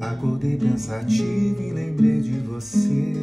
Acordei pensativo e lembrei de você.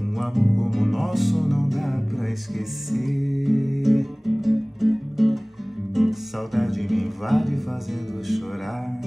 Um amor como o nosso não dá pra esquecer. Saudade me invade fazendo chorar.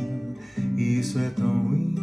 E isso é tão ruim.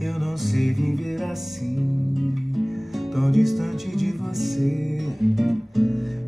Eu não sei viver assim, tão distante de você.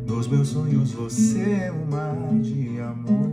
Nos meus sonhos você é um mar de amor.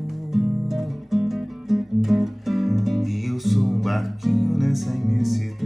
E eu sou um barquinho nessa imensidão.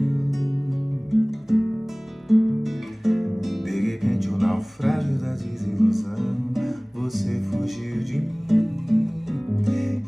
De repente, o um naufrágio da desilusão. Você fugiu de mim.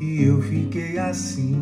E eu fiquei assim,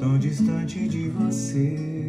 tão distante de você.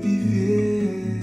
Viver.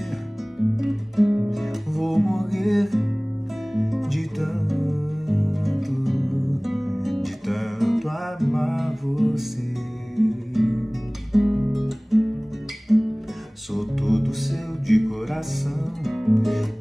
Vou morrer de tanto, de tanto amar você. Sou todo seu de coração,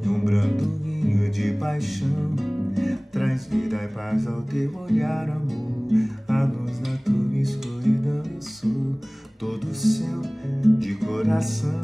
e um brandurinho de paixão. Traz vida e paz ao teu olhar, amor. A luz da tua escuridão, eu sou todo seu de coração,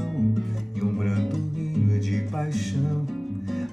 e um brandurinho de paixão.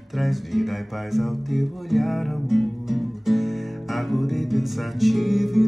Traz vida e paz ao teu olhar, amor. Acordei pensativo e